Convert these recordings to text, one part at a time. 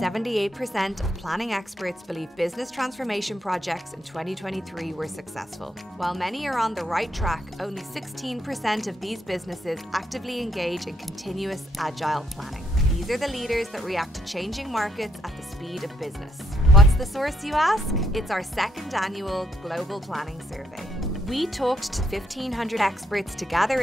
78% of planning experts believe business transformation projects in 2023 were successful. While many are on the right track, only 16% of these businesses actively engage in continuous agile planning. These are the leaders that react to changing markets at the speed of business. What's the source, you ask? It's our second annual Global Planning Survey. We talked to 1,500 experts to gather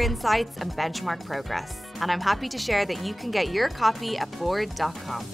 insights and benchmark progress. And I'm happy to share that you can get your copy at board.com.